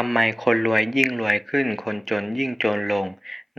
ทำไมคนรวยยิ่งรวยขึ้น คนจนยิ่งจนลง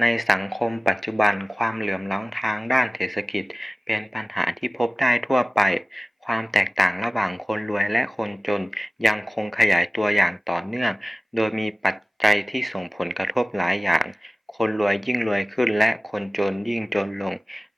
ในสังคมปัจจุบันความเหลื่อมล้ำทางด้านเศรษฐกิจ เป็นปัญหาที่พบได้ทั่วไป ความแตกต่างระหว่างคนรวยและคนจนยังคงขยายตัวอย่างต่อเนื่อง โดยมีปัจจัยที่ส่งผลกระทบหลายอย่าง คนรวยยิ่งรวยขึ้นและคนจนยิ่งจนลง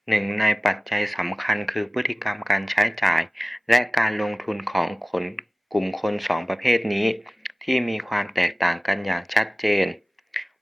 หนึ่งในปัจจัยสำคัญคือพฤติกรรมการใช้จ่าย และการลงทุนของคนกลุ่มคนสองประเภทนี้ ที่มีความแตกต่างกันอย่างชัดเจน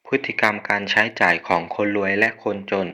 พฤติกรรมการใช้จ่ายของคนรวยและคนจน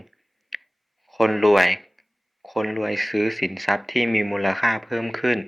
คนรวย คนรวยซื้อสินทรัพย์ที่มีมูลค่าเพิ่มขึ้น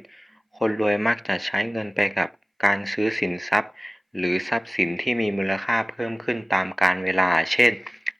คนรวยมักจะใช้เงินไปกับการซื้อสินทรัพย์ หรือทรัพย์สินที่มีมูลค่าเพิ่มขึ้นตามกาลเวลา เช่น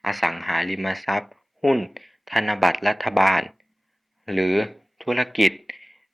อสังหาริมทรัพย์ หุ้น ธนบัตรรัฐบาล หรือธุรกิจ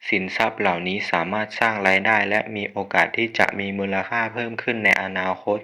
สินทรัพย์เหล่านี้สามารถสร้างรายได้และมีโอกาสที่จะมีมูลค่าเพิ่มขึ้นในอนาคต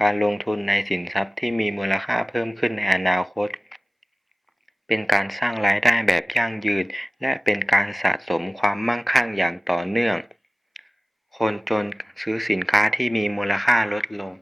การลงทุนในสินทรัพย์ที่มีมูลค่าเพิ่มขึ้นในอนาคต เป็นการสร้างรายได้แบบยั่งยืน และเป็นการสะสมความมั่งคั่งอย่างต่อเนื่อง คนจนซื้อสินค้าที่มีมูลค่าลดลง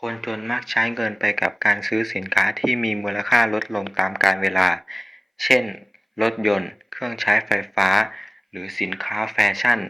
คนจนมักใช้เงินไปกับการซื้อสินค้าที่มีมูลค่าลดลงตามกาลเวลา เช่น รถยนต์ เครื่องใช้ไฟฟ้า หรือสินค้าแฟชั่น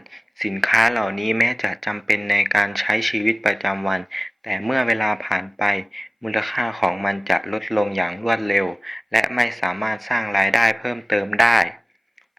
สินค้าเหล่านี้แม้จะจำเป็นในการใช้ชีวิตประจำวัน แต่เมื่อเวลาผ่านไป มูลค่าของมันจะลดลงอย่างรวดเร็ว และไม่สามารถสร้างรายได้เพิ่มเติมได้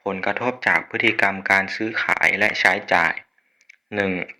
ผลกระทบจากพฤติกรรมการซื้อขายและใช้จ่าย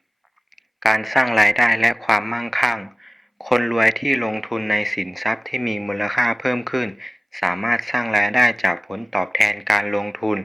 1. การสร้างรายได้และความมั่งคั่ง คนรวยที่ลงทุนในสินทรัพย์ที่มีมูลค่าเพิ่มขึ้น สามารถสร้างรายได้จากผลตอบแทนการลงทุน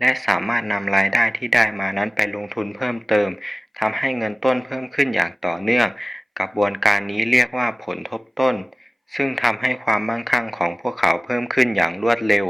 และสามารถนำรายได้ที่ได้มานั้นไปลงทุนเพิ่มเติมทำให้เงินต้นเพิ่มขึ้นอย่างต่อเนื่อง กระบวนการนี้เรียกว่าผลทบต้น ซึ่งทำให้ความมั่งคั่งของพวกเขาเพิ่มขึ้นอย่างรวดเร็ว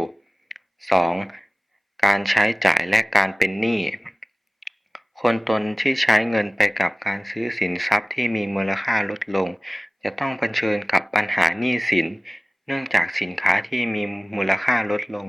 2. การใช้จ่ายและการเป็นหนี้คนจนที่ใช้เงินไปกับการซื้อสินทรัพย์ที่มีมูลค่าลดลง จะต้องเผชิญกับปัญหาหนี้สิน เนื่องจากสินค้าที่มีมูลค่าลดลง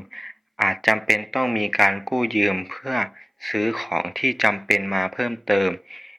อาจจำเป็นต้องมีการกู้ยืมเพื่อซื้อของที่จำเป็นมาเพิ่มเติม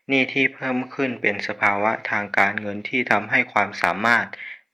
หนี้ที่เพิ่มขึ้นเป็นสภาวะทางการเงินที่ทำให้ความสามารถ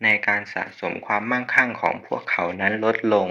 ในการสะสมความมั่งคั่งของพวกเขานั้นลดลง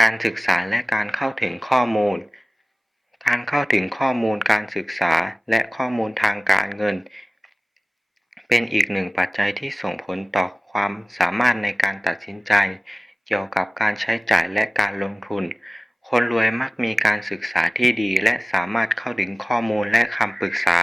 การศึกษาและการเข้าถึงข้อมูล การเข้าถึงข้อมูลการศึกษาและข้อมูลทางการเงิน เป็นอีกหนึ่งปัจจัยที่ส่งผลต่อความสามารถในการตัดสินใจ เกี่ยวกับการใช้จ่ายและการลงทุน คนรวยมักมีการศึกษาที่ดีและสามารถเข้าถึงข้อมูลและคำปรึกษา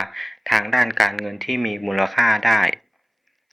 ทางด้านการเงินที่มีมูลค่าได้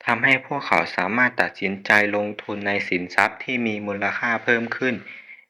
ทำให้พวกเขาสามารถตัดสินใจลงทุนในสินทรัพย์ที่มีมูลค่าเพิ่มขึ้น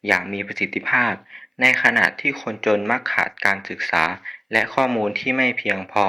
อย่างมีประสิทธิภาพ ในขณะที่คนจนมักขาดการศึกษาและข้อมูลที่ไม่เพียงพอ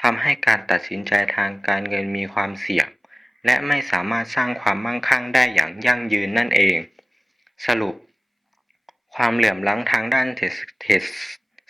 ทำให้การตัดสินใจทางการเงินมีความเสี่ยง และไม่สามารถสร้างความมั่งคั่งได้อย่างยั่งยืนนั่นเอง สรุป ความเหลื่อมล้ำทางด้าน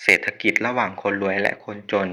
เศรษฐกิจระหว่างคนรวยและคนจน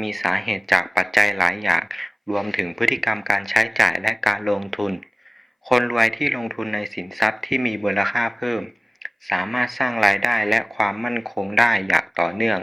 มีสาเหตุจากปัจจัยหลายอย่าง รวมถึงพฤติกรรมการใช้จ่ายและการลงทุน คนรวยที่ลงทุนในสินทรัพย์ที่มีมูลค่าเพิ่ม สามารถสร้างรายได้และความมั่นคงได้อย่างต่อเนื่อง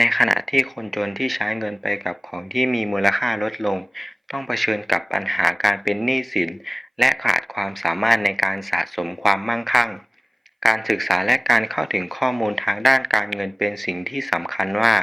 ในขณะที่คนจนที่ใช้เงินไปกับของที่มีมูลค่าลดลง ต้องเผชิญกับปัญหาการเป็นหนี้สิน และขาดความสามารถในการสะสมความมั่งคั่ง การศึกษาและการเข้าถึงข้อมูลทางด้านการเงินเป็นสิ่งที่สำคัญมาก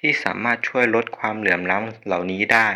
ที่สามารถช่วยลดความเหลื่อมล้ำเหล่านี้ได้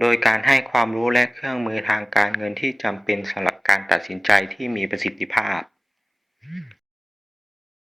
โดยการให้ความรู้และเครื่องมือทางการเงินที่จำเป็นสำหรับการตัดสินใจที่มีประสิทธิภาพ